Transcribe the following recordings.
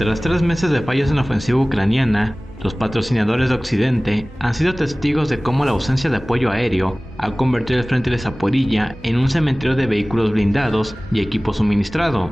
Tras tres meses de fallos en la ofensiva ucraniana, los patrocinadores de Occidente han sido testigos de cómo la ausencia de apoyo aéreo ha convertido el frente de Zaporilla en un cementerio de vehículos blindados y equipo suministrado.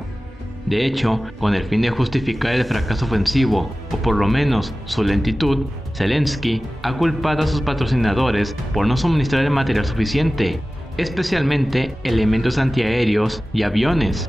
De hecho, con el fin de justificar el fracaso ofensivo, o por lo menos su lentitud, Zelensky ha culpado a sus patrocinadores por no suministrar el material suficiente, especialmente elementos antiaéreos y aviones.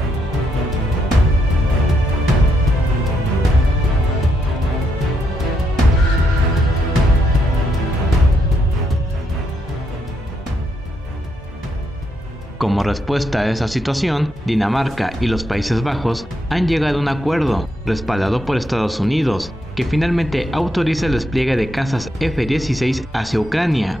Como respuesta a esa situación, Dinamarca y los Países Bajos han llegado a un acuerdo, respaldado por Estados Unidos, que finalmente autoriza el despliegue de casas F-16 hacia Ucrania.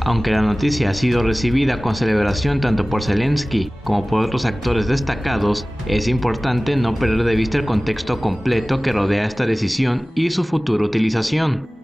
Aunque la noticia ha sido recibida con celebración tanto por Zelensky como por otros actores destacados, es importante no perder de vista el contexto completo que rodea esta decisión y su futura utilización.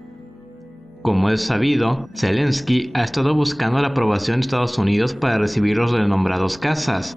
Como es sabido, Zelensky ha estado buscando la aprobación de Estados Unidos para recibir los renombrados casas.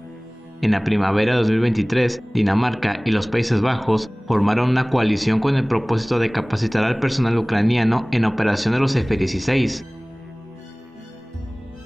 En la primavera de 2023, Dinamarca y los Países Bajos formaron una coalición con el propósito de capacitar al personal ucraniano en operación de los F-16.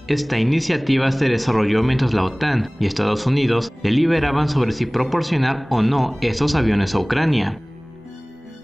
Esta iniciativa se desarrolló mientras la OTAN y Estados Unidos deliberaban sobre si proporcionar o no esos aviones a Ucrania.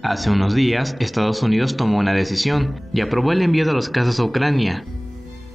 Hace unos días, Estados Unidos tomó una decisión y aprobó el envío de los casos a Ucrania.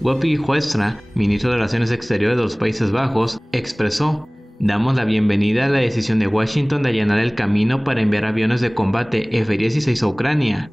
Wopke Hoekstra, ministro de Relaciones Exteriores de los Países Bajos, expresó, Damos la bienvenida a la decisión de Washington de allanar el camino para enviar aviones de combate F-16 a Ucrania.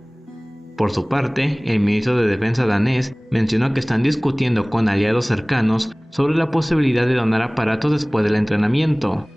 Por su parte, el ministro de Defensa danés mencionó que están discutiendo con aliados cercanos sobre la posibilidad de donar aparatos después del entrenamiento.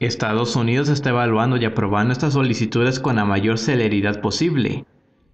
Estados Unidos está evaluando y aprobando estas solicitudes con la mayor celeridad posible.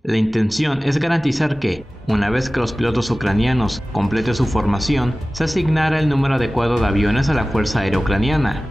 La intención es garantizar que, una vez que los pilotos ucranianos completen su formación, se asignara el número adecuado de aviones a la Fuerza Aérea Ucraniana.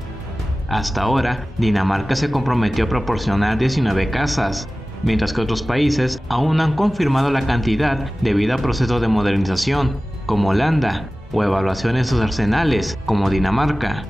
Hasta ahora, Dinamarca se comprometió a proporcionar 19 casas, mientras que otros países aún no han confirmado la cantidad debido a procesos de modernización, como Holanda, o evaluación de sus arsenales, como Dinamarca.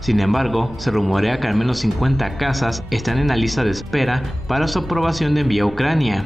Sin embargo, se rumorea que al menos 50 casas están en la lista de espera para su aprobación de envío a Ucrania.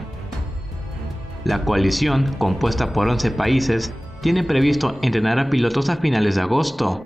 La coalición, compuesta por 11 países, tiene previsto entrenar a pilotos a finales de agosto.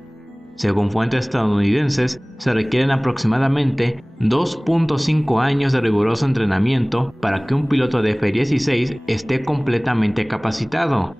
Según fuentes estadounidenses, se requieren aproximadamente 2.5 años de riguroso entrenamiento para que un piloto de F-16 esté completamente capacitado.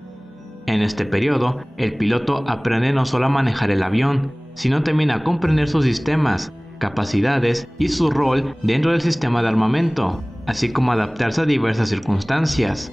En este periodo, el piloto aprende no solo a manejar el avión, sino también a comprender sus sistemas, capacidades y su rol dentro del sistema de armamento, así como adaptarse a diversas circunstancias.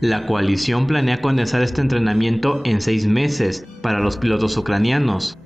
La coalición planea condensar este entrenamiento en seis meses para los pilotos ucranianos.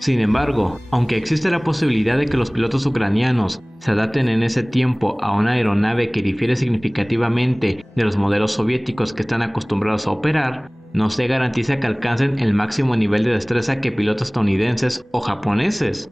Sin embargo, aunque existe la posibilidad de que los pilotos ucranianos se adapten en ese tiempo a una aeronave que difiere significativamente de los modelos soviéticos que están acostumbrados a operar, no se garantiza que alcancen el máximo nivel de destreza que pilotos estadounidenses o japoneses.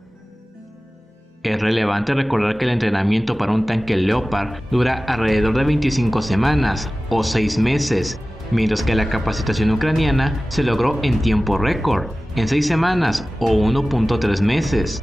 Es relevante recordar que el entrenamiento para un tanque Leopard dura alrededor de 25 semanas o 6 meses, mientras que la capacitación ucraniana se logró en tiempo récord, en 6 semanas o 1.3 meses.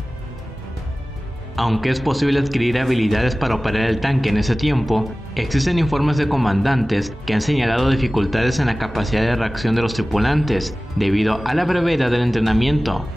Aunque es posible adquirir habilidades para operar el tanque en ese tiempo, existen informes de comandantes que han señalado dificultades en la capacidad de reacción de los tripulantes debido a la brevedad del entrenamiento.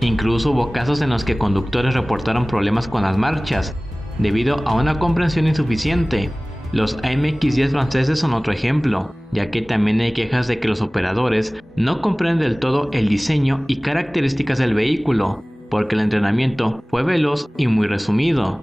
Incluso hubo casos en los que conductores reportaron problemas con las marchas, debido a una comprensión insuficiente. Los AMX-10 franceses son otro ejemplo, ya que también hay quejas de que los operadores no comprenden del todo el diseño y características del vehículo, porque el entrenamiento fue veloz y muy resumido.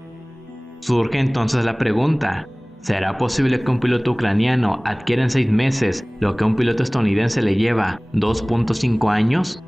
Surge entonces la pregunta, ¿será posible que un piloto ucraniano adquiera en 6 meses lo que a un piloto estadounidense le lleva 2.5 años?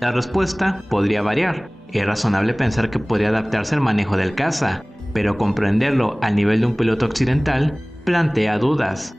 La respuesta podría variar. Es razonable pensar que podría adaptarse al manejo del caza, pero comprenderlo al nivel de un piloto occidental plantea dudas.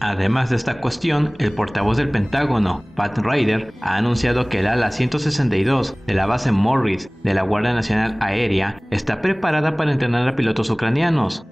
Además de esta cuestión, el portavoz del Pentágono, Pat Ryder, ha anunciado que el ala 162 de la base Morris de la Guardia Nacional Aérea está preparada para entrenar a pilotos ucranianos.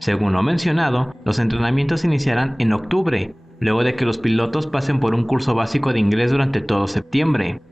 Según lo mencionado, los entrenamientos iniciarán en octubre, luego de que los pilotos pasen por un curso básico de inglés durante todo septiembre.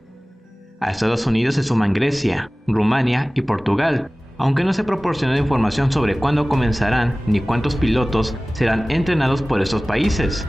A Estados Unidos se suman Grecia, Rumania y Portugal, aunque no se proporcionó información sobre cuándo comenzarán ni cuántos pilotos serán entrenados por estos países.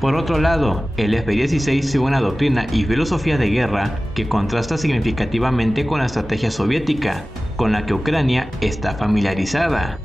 Por otro lado, el F-16 sigue una doctrina y filosofía de guerra que contrasta significativamente con la estrategia soviética, con la que Ucrania está familiarizada.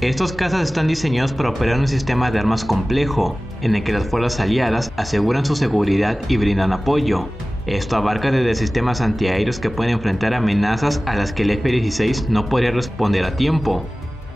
Estos cazas están diseñados para operar un sistema de armas complejo, en el que las fuerzas aliadas aseguran su seguridad y brindan apoyo, esto abarca desde sistemas antiaéreos que pueden enfrentar amenazas a las que el F-16 no podría responder a tiempo,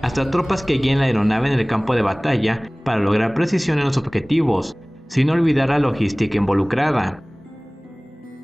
hasta tropas que guíen la aeronave en el campo de batalla para lograr precisión en los objetivos, sin olvidar la logística involucrada.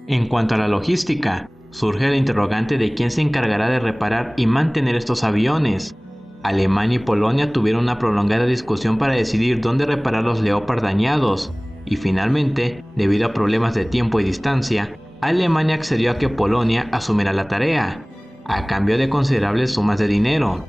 En cuanto a la logística, surge el interrogante de quién se encargará de reparar y mantener estos aviones. Alemania y Polonia tuvieron una prolongada discusión para decidir dónde reparar los Leopard dañados, y finalmente, debido a problemas de tiempo y distancia, Alemania accedió a que Polonia asumiera la tarea, a cambio de considerables sumas de dinero.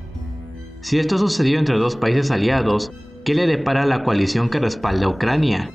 Si esto sucedió entre dos países aliados, ¿qué le depara a la coalición que respalda a Ucrania?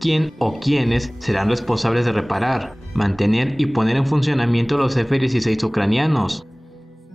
¿Quién o quiénes serán responsables de reparar, mantener y poner en funcionamiento los F-16 ucranianos?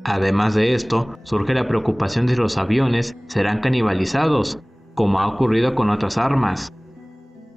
Además de esto, surge la preocupación de si los aviones serán canibalizados, como ha ocurrido con otras armas.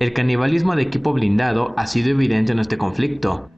El canibalismo de equipo blindado ha sido evidente en este conflicto.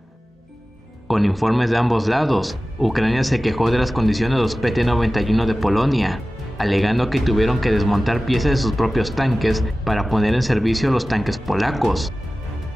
Con informes de ambos lados, Ucrania se quejó de las condiciones de los PT-91 de Polonia, alegando que tuvieron que desmontar piezas de sus propios tanques para poner en servicio los tanques polacos.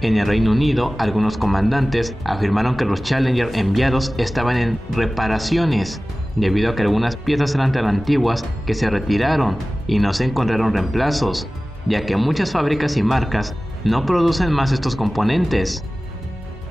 En el Reino Unido, algunos comandantes afirmaron que los Challenger enviados estaban en reparaciones, debido a que algunas piezas eran tan antiguas que se retiraron y no se encontraron reemplazos, ya que muchas fábricas y marcas no producen más estos componentes.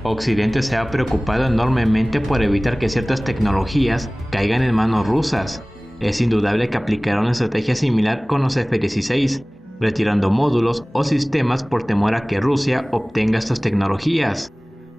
Occidente se ha preocupado enormemente por evitar que ciertas tecnologías caigan en manos rusas. Es indudable que aplicará una estrategia similar con los F-16, retirando módulos o sistemas por temor a que Rusia obtenga estas tecnologías,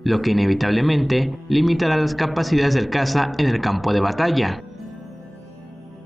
lo que inevitablemente limitará las capacidades del caza en el campo de batalla.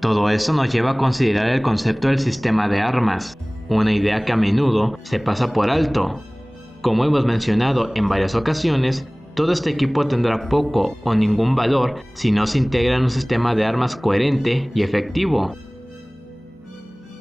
Todo eso nos lleva a considerar el concepto del sistema de armas, una idea que a menudo se pasa por alto. Como hemos mencionado en varias ocasiones, todo este equipo tendrá poco o ningún valor si no se integra en un sistema de armas coherente y efectivo.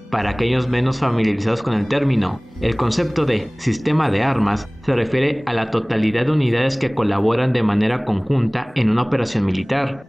Para aquellos menos familiarizados con el término, el concepto de sistema de armas se refiere a la totalidad de unidades que colaboran de manera conjunta en una operación militar.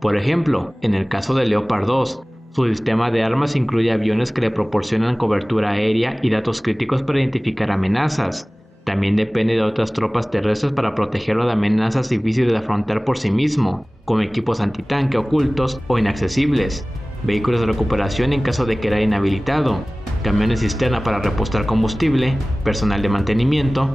Por ejemplo, en el caso de Leopard 2, su sistema de armas incluye aviones que le proporcionan cobertura aérea y datos críticos para identificar amenazas. También depende de otras tropas terrestres para protegerlo de amenazas difíciles de afrontar por sí mismo, como equipos antitanque ocultos o inaccesibles, vehículos de recuperación en caso de que era inhabilitado, camiones cisterna para repostar combustible, personal de mantenimiento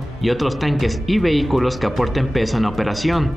y otros tanques y vehículos que aporten peso en la operación.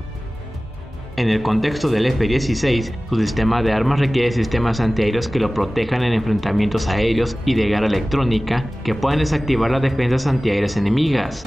En el contexto del F-16, su sistema de armas requiere sistemas antiaéreos que lo protejan en enfrentamientos aéreos y de guerra electrónica que puedan desactivar las defensas antiaéreas enemigas.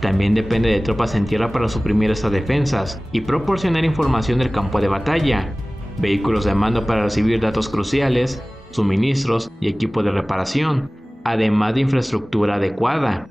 También depende de tropas en tierra para suprimir estas defensas y proporcionar información del campo de batalla, vehículos de mando para recibir datos cruciales, suministros y equipo de reparación, además de infraestructura adecuada.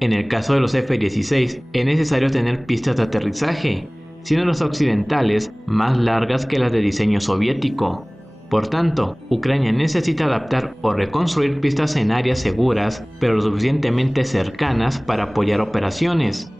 En el caso de los F-16 es necesario tener pistas de aterrizaje, siendo las occidentales más largas que las de diseño soviético. Por tanto, Ucrania necesita adaptar o reconstruir pistas en áreas seguras, pero lo suficientemente cercanas para apoyar operaciones.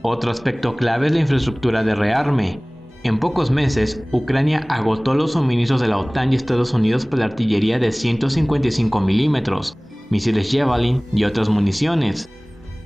Otro aspecto clave es la infraestructura de rearme. En pocos meses, Ucrania agotó los suministros de la OTAN y Estados Unidos para la artillería de 155 milímetros, misiles Javelin y otras municiones.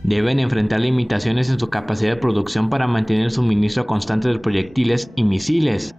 Deben enfrentar limitaciones en su capacidad de producción para mantener el suministro constante de proyectiles y misiles.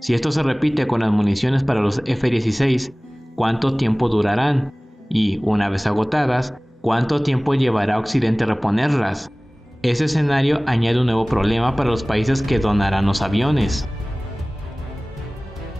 Si esto se repite con las municiones para los F-16, ¿cuánto tiempo durarán? Y, una vez agotadas, ¿cuánto tiempo llevará Occidente reponerlas? Ese escenario añade un nuevo problema para los países que donarán los aviones.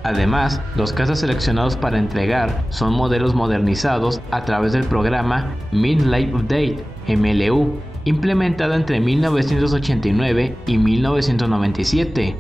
Además, los cazas seleccionados para entregar son modelos modernizados a través del programa Mid-Life Update, MLU, implementado entre 1989 y 1997.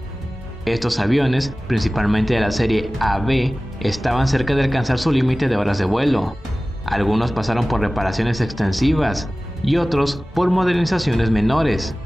Estos aviones, principalmente de la serie AB, estaban cerca de alcanzar su límite de horas de vuelo. Algunos pasaron por reparaciones extensivas, y otros por modernizaciones menores.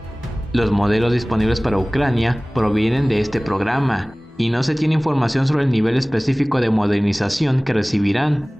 Los modelos disponibles para Ucrania provienen de este programa y no se tiene información sobre el nivel específico de modernización que recibirán.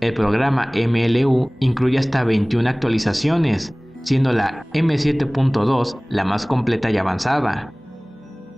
El programa MLU incluye hasta 21 actualizaciones, siendo la M7.2 la más completa y avanzada.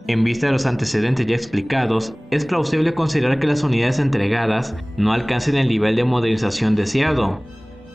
En vista de los antecedentes ya explicados, es plausible considerar que las unidades entregadas no alcancen el nivel de modernización deseado.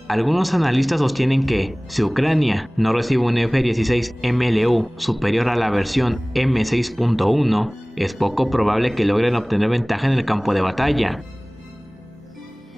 Algunos analistas sostienen que, si Ucrania no recibe un F-16 MLU superior a la versión M6.1, es poco probable que logren obtener ventaja en el campo de batalla.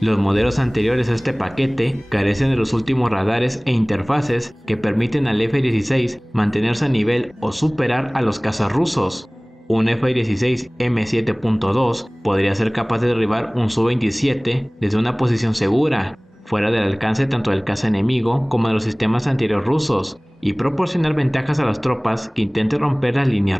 Los modelos anteriores a este paquete carecen de los últimos radares e interfaces que permiten al F-16 mantenerse a nivel o superar a los cazas rusos. Un F-16 M7.2 podría ser capaz de derribar un Su-27 desde una posición segura, fuera del alcance tanto del caza enemigo como de los sistemas antiaéreos rusos, y proporcionar ventajas a las tropas que intenten romper las líneas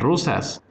rusas.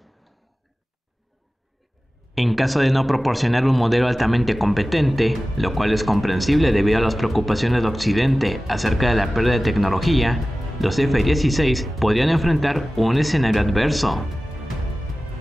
En caso de no proporcionar un modelo altamente competente, lo cual es comprensible debido a las preocupaciones de Occidente acerca de la pérdida de tecnología, los F-16 podrían enfrentar un escenario adverso.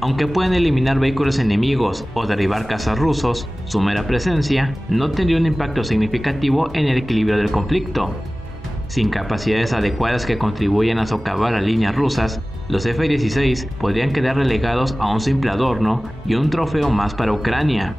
Aunque pueden eliminar vehículos enemigos o derribar cazas rusos, su mera presencia no tendría un impacto significativo en el equilibrio del conflicto. Sin capacidades adecuadas que contribuyan a socavar a líneas rusas, los F-16 podrían quedar relegados a un simple adorno y un trofeo más para Ucrania.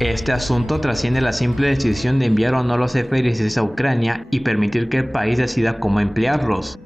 Este asunto trasciende la simple decisión de enviar o no los F-16 a Ucrania y permitir que el país decida cómo emplearlos.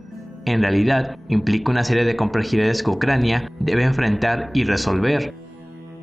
En realidad, implica una serie de complejidades que Ucrania debe enfrentar y resolver.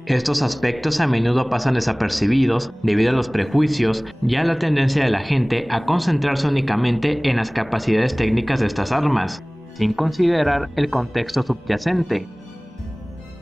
Estos aspectos a menudo pasan desapercibidos debido a los prejuicios y a la tendencia de la gente a concentrarse únicamente en las capacidades técnicas de estas armas, sin considerar el contexto subyacente.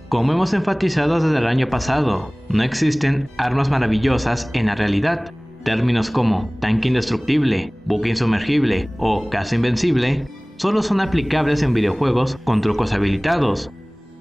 Como hemos enfatizado desde el año pasado, no existen armas maravillosas en la realidad. Términos como tanque indestructible, buque insumergible o casa invencible solo son aplicables en videojuegos con trucos habilitados.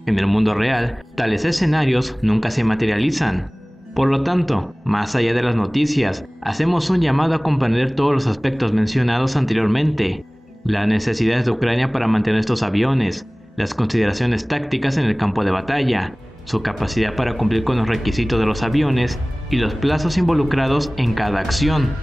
En el mundo real, tales escenarios nunca se materializan. Por lo tanto, más allá de las noticias, hacemos un llamado a comprender todos los aspectos mencionados anteriormente las necesidades de Ucrania para mantener estos aviones, las consideraciones tácticas en el campo de batalla, su capacidad para cumplir con los requisitos de los aviones y los plazos involucrados en cada acción.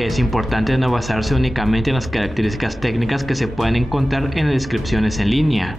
Es importante no basarse únicamente en las características técnicas que se pueden encontrar en las descripciones en línea.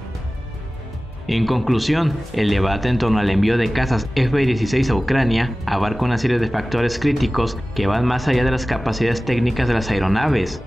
En conclusión, el debate en torno al envío de casas F-16 a Ucrania abarca una serie de factores críticos que van más allá de las capacidades técnicas de las aeronaves.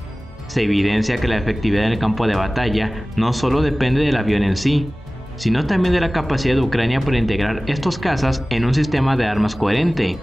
Se evidencia que la efectividad en el campo de batalla no solo depende del avión en sí, sino también de la capacidad de Ucrania para integrar estos cazas en un sistema de armas coherente.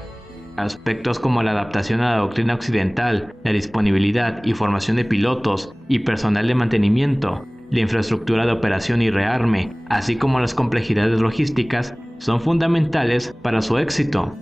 Aspectos como la adaptación a la doctrina occidental, la disponibilidad y formación de pilotos y personal de mantenimiento, la infraestructura de operación y rearme, así como las complejidades logísticas, son fundamentales para su éxito.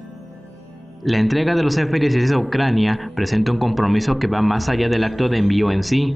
La entrega de los F-16 a Ucrania presenta un compromiso que va más allá del acto de envío en sí.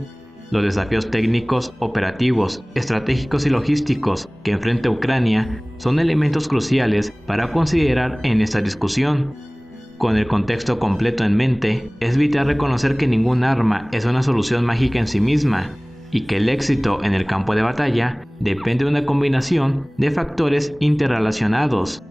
Los desafíos técnicos, operativos, estratégicos y logísticos que enfrenta Ucrania son elementos cruciales para considerar en esta discusión. Con el contexto completo en mente, es vital reconocer que ningún arma es una solución mágica en sí misma y que el éxito en el campo de batalla depende de una combinación de factores interrelacionados.